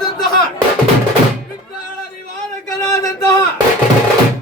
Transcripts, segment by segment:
ಪೂಜಿತನಾದಂತಹ ವಿಘ್ನಗಳ ನಿವಾರಕನಾದಂತಹ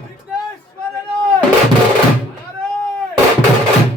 ವಿಘ್ನೇಶ್ವರನು ಅರೆ,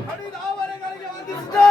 ಹಡಿದಾವರೆಗಳಿಗೆ ವಂದಿಸುತ್ತೆ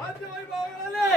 ಆದ್ಯ ವೈಭವಗಳಲ್ಲಿ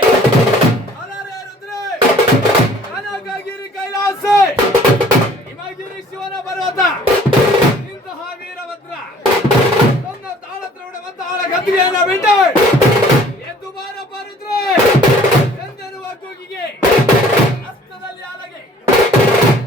ಹಸ್ತದಲ್ಲಿ ಅಲಗೆ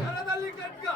ಕರದಲ್ಲಿ ಖಡ್ಗ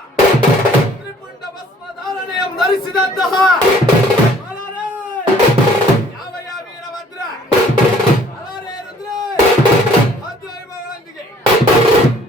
ತ್ರಿಪುಂಡ ಭಸ್ಮ ಧಾರಣೆಯ ಧರಿಸಿದಂತಹ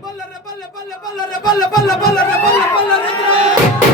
ಬಲ್ಲರೆ, ಬಲ್ಲೆ ಬಲ್ಲೆ ಬಲ್ಲರೆ ಬಲ್ಲೆ ಬಲ್ಲೆ ಬಲ್ಲರೆ ಬಲ್ಲೆ ಬಲ್ಲೆ, ರುದ್ರ.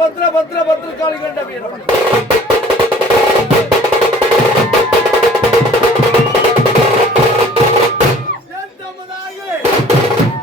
భద్ర భద్ర భద్రకాళి గంట వీర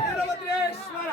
వీరభద్రేశ్వర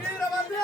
వీరభద్ర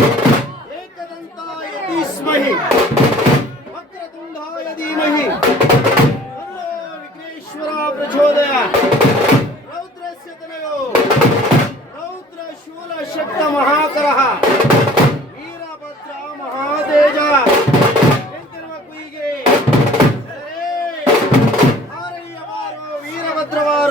एकदंता यतीस्महि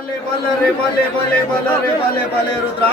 ಬಲ್ಲೆ ಬಲ್ಲೆ ಬಲ್ಲರೆ ಬಲ್ಲೆ ಬಲ್ಲೆ ಬಲ್ಲರೆ ಬಲ್ಲೆ ಬಲ್ಲೆ ರುದ್ರ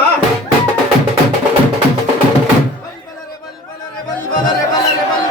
ಬಲ್ ಬಲರೆ ಬಲ್ ಬಲರೆ ಬಲ್ ಬಲರೆ ಬಲರೆ ಬಲ್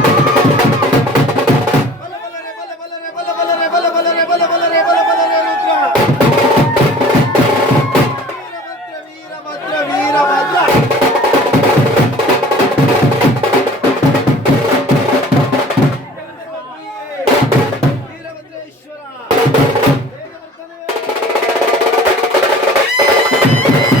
you